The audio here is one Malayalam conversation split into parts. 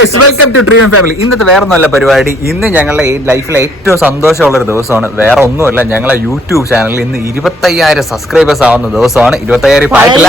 വെൽക്കം ടു ഡ്രീം ഫാമിലി ഇന്നത്തെ വേറെ നല്ല പരിപാടി. ഇന്ന് ഞങ്ങളുടെ ലൈഫിലെ ഏറ്റവും സന്തോഷമുള്ള ഒരു ദിവസമാണ്. വേറെ ഒന്നുമല്ല ഞങ്ങളെ യൂട്യൂബ് ചാനലിൽ ഇന്ന് ഇരുപത്തയ്യായിരം സബ്സ്ക്രൈബേഴ്സ് ആവുന്ന ദിവസമാണ്. ഇരുപത്തയ്യായിരം ആയിട്ടില്ല.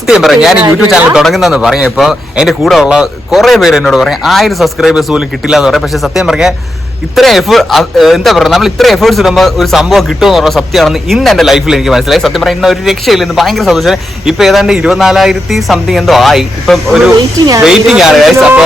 സത്യം പറയാം. ഞാൻ യൂട്യൂബ് ചാനൽ തുടങ്ങുന്നെന്ന് പറയാം. ഇപ്പൊ എന്റെ കൂടെ ഉള്ള കുറെ പേര് എന്നോട് പറയാം ആയിരം സബ്സ്ക്രൈബേഴ്സ് പോലും കിട്ടില്ല എന്ന് പറയാം. പക്ഷെ സത്യം പറഞ്ഞാൽ ഇത്രയും എഫേർട്ട് എന്താ പറയുക നമ്മൾ ഇത്രയും എഫേർട്സ് ഇടുമ്പോൾ ഒരു സംഭവം കിട്ടുമെന്ന് പറഞ്ഞ സത്യമാണെന്ന് ഇന്ന് എന്റെ ലൈഫിൽ എനിക്ക് മനസ്സിലായി. സത്യം പറയാം ഇന്ന് ഒരു രക്ഷയില്ല ഇന്ന് ഭയങ്കര സന്തോഷം. ഇപ്പൊ ഏതാണ്ട് ഇരുപത്തിനാലായിരത്തി സംതിങ് എന്തോ ആയി. ഇപ്പം ഒരു വെയിറ്റിംഗ് ആണ് ഗൈസ്. അപ്പൊ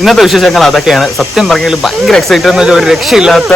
ഇന്നത്തെ വിശേഷങ്ങൾ അതൊക്കെയാണ്. സത്യം പറഞ്ഞാൽ ഭയങ്കര എക്സൈറ്റഡ് എന്ന് വെച്ചാൽ ഒരു രക്ഷയില്ലാത്ത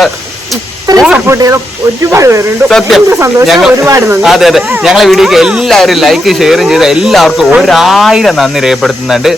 അതെ അതെ. ഞങ്ങളെ വീഡിയോക്ക് എല്ലാവരും ലൈക്ക് ഷെയറും ചെയ്ത എല്ലാവർക്കും ഒരായിരം നന്ദി രേഖപ്പെടുത്തുന്നുണ്ട്.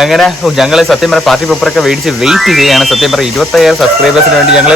അങ്ങനെ ഞങ്ങൾ ഞങ്ങൾ സത്യം പറഞ്ഞ പാർട്ടി പേപ്പറൊക്കെ മേടിച്ച് വെയിറ്റ് ചെയ്യാണ് സത്യം പറഞ്ഞ ഇരുപത്തയ്യായിരം സബ്സ്ക്രൈബേഴ്സിന് വേണ്ടി ഞങ്ങൾ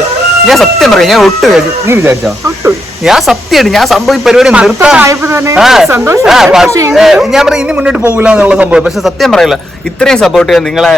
ഞാൻ സത്യം പറയാം ഞാൻ ഒട്ടും വിചാരിച്ചു. നീ വിചാരിച്ചോ? ഞാൻ സത്യമാണ് ഞാൻ സംഭവം ഈ പരിപാടി നിർത്താൻ ഞാൻ പറയാം ഇനി മുന്നോട്ട് പോകില്ല എന്നുള്ള സംഭവം. പക്ഷെ സത്യം പറയില്ല ഇത്രയും സപ്പോർട്ട് ചെയ്യാൻ നിങ്ങളെ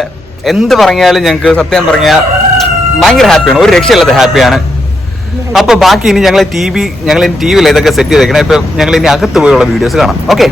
എന്ത് പറഞ്ഞാലും ഞങ്ങൾക്ക് സത്യം പറഞ്ഞാൽ ഭയങ്കര ഹാപ്പിയാണ് ഒരു രക്ഷയില്ലാത്ത ഹാപ്പിയാണ് അപ്പൊ ബാക്കി ഇനി ഞങ്ങളെ ടി വി ഞങ്ങൾ ഇനി ടി വിയിൽ ഇതൊക്കെ സെറ്റ് ചെയ്തേക്കണം ഇപ്പൊ ഞങ്ങൾ ഇനി അകത്ത് പോയുള്ള വീഡിയോസ് കാണാം. ഓക്കെ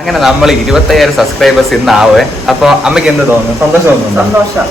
അങ്ങനെ നമ്മൾ ഇരുപത്തയ്യായിരം സബ്സ്ക്രൈബേഴ്സ് ഇന്നാവേ. ആവേ അപ്പൊ അമ്മയ്ക്ക് എന്ത് തോന്നുന്നു? സന്തോഷം തോന്നുന്നുണ്ടോ? സന്തോഷം.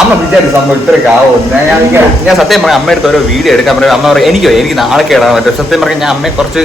അമ്മ വിചാരിച്ചു സംഭവം ഇത്ര ആവും ഞാൻ ഞാൻ സത്യം പറയാം അമ്മയുടെ ഓരോ വീഡിയോ എടുക്കാൻ പറയും അമ്മ പറയും എനിക്കോ? എനിക്ക് നാളെ കേടാൻ പറ്റും. സത്യം പറഞ്ഞാൽ ഞാൻ അമ്മയെ കുറച്ച്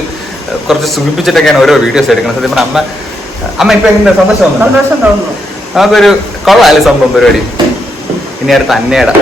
കുറച്ച് സുഖിപ്പിച്ചിട്ടൊക്കെയാണ് ഓരോ വീഡിയോസ് എടുക്കുന്നത്. സത്യം പറഞ്ഞാൽ അമ്മ അമ്മ ഇപ്പൊ എങ്ങനെ? സന്തോഷം തോന്നുന്നുണ്ടോ? സന്തോഷം തോന്നുന്നു. നമുക്കൊരു കൊള്ളാല്ലേ സംഭവം പരിപാടി. ഇനി അടുത്ത് അന്നയുടെ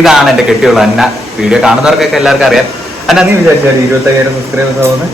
ഇതാണ് എന്റെ കെട്ടിയുള്ള അന്ന. വീഡിയോ കാണുന്നവർക്കൊക്കെ എല്ലാവർക്കും അറിയാം. അന്ന നീ വിചാരിച്ചാൽ ഇരുപത്തയ്യായിരം സബ്സ്ക്രൈബേഴ്സ് ആവുന്നത്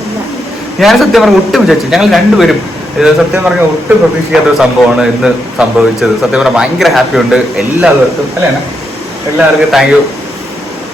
ഞാൻ സത്യം പറഞ്ഞു ഒട്ടും വിചാരിച്ചു ഞങ്ങൾ രണ്ടുപേരും ഇത് സത്യം പറഞ്ഞ ഒട്ടും പ്രതീക്ഷിക്കാത്ത ഒരു സംഭവമാണ് ഇന്ന് സംഭവിച്ചത്. സത്യം പറഞ്ഞാൽ ഭയങ്കര ഹാപ്പി ഉണ്ട്. എല്ലാവർക്കും അല്ലേ എല്ലാവർക്കും താങ്ക് യു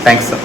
താങ്ക്സ്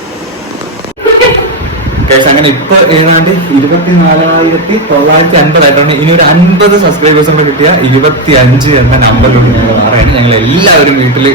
കേസ് അങ്ങനെ ഇപ്പൊ ഏതാണ്ട് ഇരുപത്തിനാലായിരത്തി തൊള്ളായിരത്തി അൻപതായിട്ടാണ് ഇനി ഒരു അൻപത് സബ്സ്ക്രൈബേഴ്സ് കൂടെ കിട്ടിയ ഇരുപത്തി അഞ്ച് എന്ന നമ്പറിലൂടെ ഞങ്ങൾ പറയുന്നത്. ഞങ്ങൾ എല്ലാവരും വീട്ടിൽ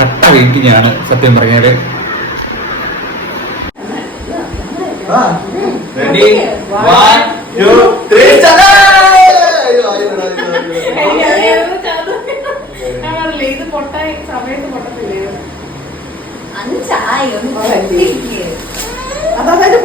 കട്ട വെയിറ്റിംഗ് ആണ്. സത്യം പറഞ്ഞാൽ. ഇത് പൊട്ടായി സമയത്ത് പൊട്ടത്തില്ലേ അഞ്ചായി ഒന്ന് ശ്രദ്ധിക്ക്. അതായത്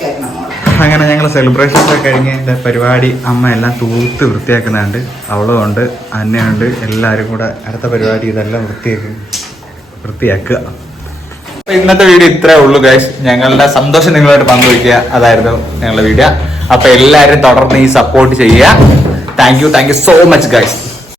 കേൾക്കണം മോളെ. അങ്ങനെ ഞങ്ങൾ സെലിബ്രേഷൻസ് ഒക്കെ കഴിഞ്ഞ് എന്റെ പരിപാടി അമ്മ എല്ലാം തൂത്ത് വൃത്തിയാക്കുന്നുണ്ട്. അവളും ഉണ്ട് അന്നയുണ്ട് എല്ലാവരും കൂടെ അടുത്ത പരിപാടി ഇതെല്ലാം വൃത്തിയാക്കി വൃത്തിയാക്കുക. ഇന്നത്തെ വീഡിയോ ഇത്രേ ഉള്ളൂ ഗൈസ് ഞങ്ങളുടെ സന്തോഷം നിങ്ങളായിട്ട് പങ്കുവയ്ക്കുക. അതായിരുന്നു ഞങ്ങളുടെ വീഡിയോ. അപ്പൊ എല്ലാവരും തുടർന്ന് ഈ സപ്പോർട്ട് ചെയ്യുക. Thank you thank you so much guys